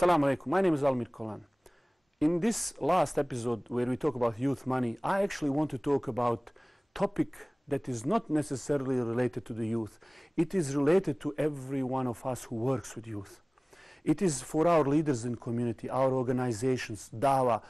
Assalamu alaikum. My name is Almir Colan. In this last episode where we talk about youth money, I actually want to talk about topic that is not necessarily related to the youth. It is related to every one of us who works with youth. It is for our leaders in community, our organizations, dawa,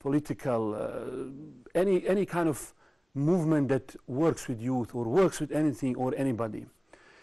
political, uh, any, any kind of movement that works with youth or works with anything or anybody.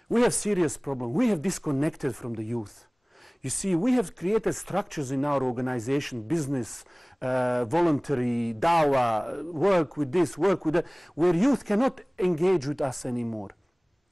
We have serious problem. We have disconnected from the youth. You see, we have created structures in our organization, business, uh, voluntary, dawa, work with this, work with that, where youth cannot engage with us anymore.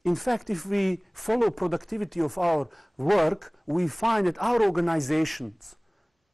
In fact, if we follow productivity of our work, we find that our organizations,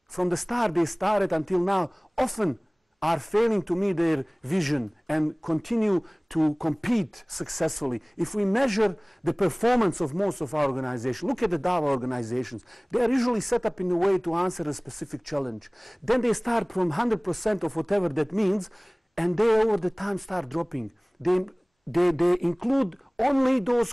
from the start they started until now, often are failing to meet their vision and continue to compete successfully. If we measure the performance of most of our organizations, look at the DAWA organizations. They are usually set up in a way to answer a specific challenge. Then they start from 100% of whatever that means, and they over the time start dropping. They, they, they include only those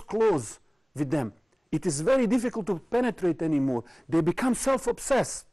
close with them. It is very difficult to penetrate anymore. They become self-obsessed.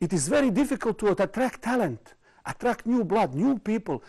It is very difficult to attract talent attract new blood, new people.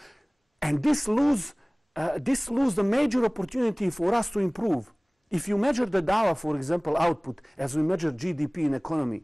And this lose, uh, this lose the major opportunity for us to improve. If you measure the DAWA, for example, output, as we measure GDP in economy,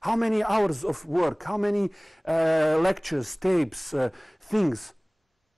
how many hours of work, how many uh, lectures, tapes, uh, things,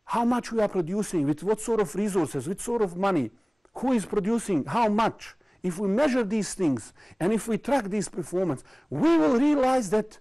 how much we are producing, with what sort of resources, with sort of money, who is producing, how much. If we measure these things and if we track this performance, we will realize that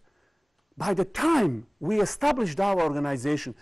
by the time we established our organization,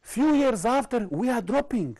few years after, we are dropping.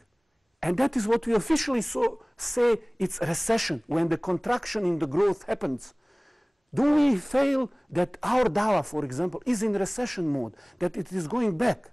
And that is what we officially so say it's recession, when the contraction in the growth happens. Do we fail that our dawa, for example, is in recession mode, that it is going back?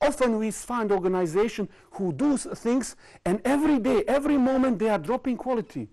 Often we find organizations who do things and every day, every moment they are dropping quality.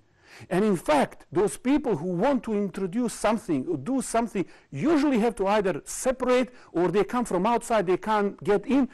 And in fact, those people who want to introduce something or do something usually have to either separate or they come from outside, they can't get in.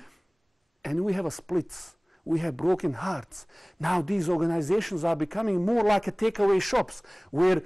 And we have a splits. We have broken hearts. Now these organizations are becoming more like a takeaway shops where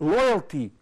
loyalty,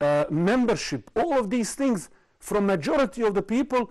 uh, membership, all of these things from majority of the people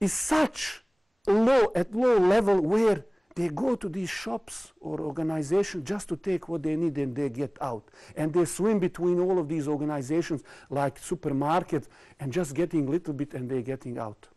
is such low at low level where they go to these shops or organizations just to take what they need and they get out. And they swim between all of these organizations like supermarkets and just getting a little bit and they're getting out.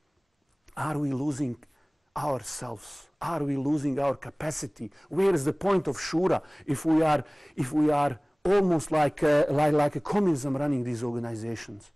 Are we losing ourselves? Are we losing our capacity? Where is the point of Shura if we are, if we are almost like a, like, like a communism running these organizations?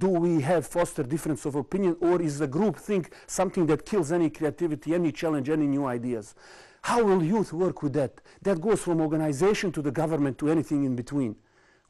Do we have foster difference of opinion or is the group think something that kills any creativity, any challenge, any new ideas? How will youth work with that? That goes from organization to the government to anything in between.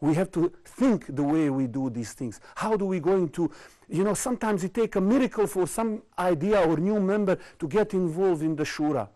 We have to think the way we do these things. How do we going to, you know, sometimes it takes a miracle for some idea or new member to get involved in the shura.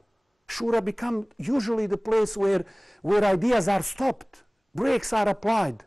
Shura become usually the place where, where ideas are stopped, brakes are applied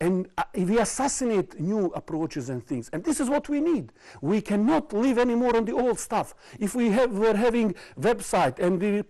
and uh, we assassinate new approaches and things. And this is what we need. We cannot live anymore on the old stuff. If we have, were having website and we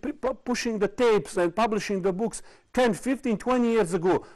pushing the tapes and publishing the books 10, 15, 20 years ago,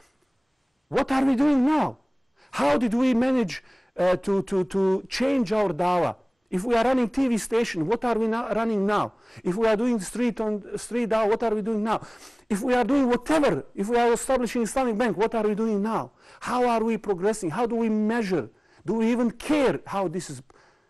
what are we doing now? How did we manage uh, to, to, to change our dawah? If we are running TV station, what are we now running now? If we are doing street on street dawah, what are we doing now? If we are doing whatever, if we are establishing Islamic Bank, what are we doing now? How are we progressing? How do we measure? Do we even care how this is,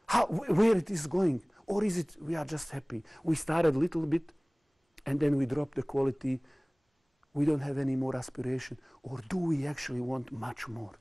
how, where it is going? Or is it we are just happy? We started a little bit and then we drop the quality. We don't have any more aspiration. Or do we actually want much more?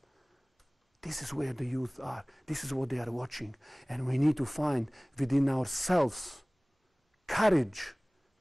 This is where the youth are. This is what they are watching. And we need to find within ourselves courage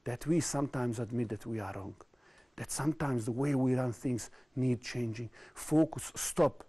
that we sometimes admit that we are wrong. That sometimes the way we run things need changing. Focus, stop.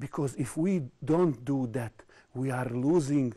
Because if we don't do that, we are losing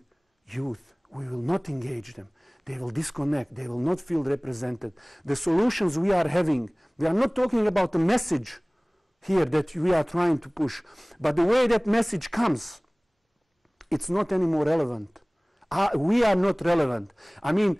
youth. We will not engage them. They will disconnect. They will not feel represented. The solutions we are having, we are not talking about the message here that we are trying to push. But the way that message comes, it's not anymore relevant. Uh, we are not relevant. I mean,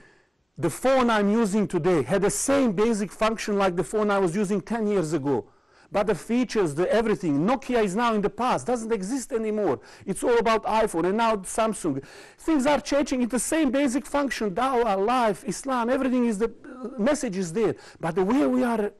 the phone I'm using today had the same basic function like the phone I was using 10 years ago. But the features, the everything, Nokia is now in the past, doesn't exist anymore. It's all about iPhone and now Samsung. Things are changing. It's the same basic function, dawah, life, Islam, everything is the message is there. But the way we are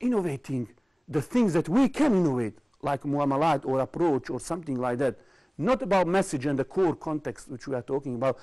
innovating, the things that we can innovate, like muamalat or approach or something like that, not about message and the core context which we are talking about,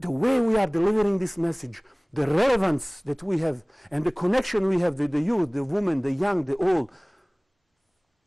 the way we are delivering this message, the relevance that we have, and the connection we have with the youth, the women, the young, the old,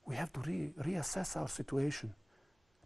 we have to re reassess our situation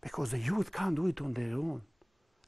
because the youth can't do it on their own.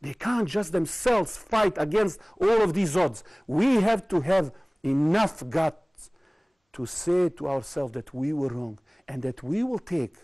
They can't just themselves fight against all of these odds. We have to have enough guts to say to ourselves that we were wrong and that we will take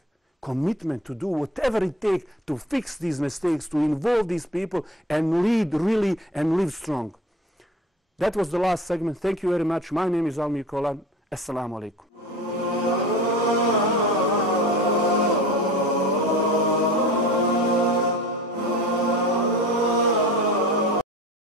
commitment to do whatever it takes to fix these mistakes, to involve these people and lead really and live strong. That was the last segment. Thank you very much. My name is Almir Colan. Assalamu alaikum.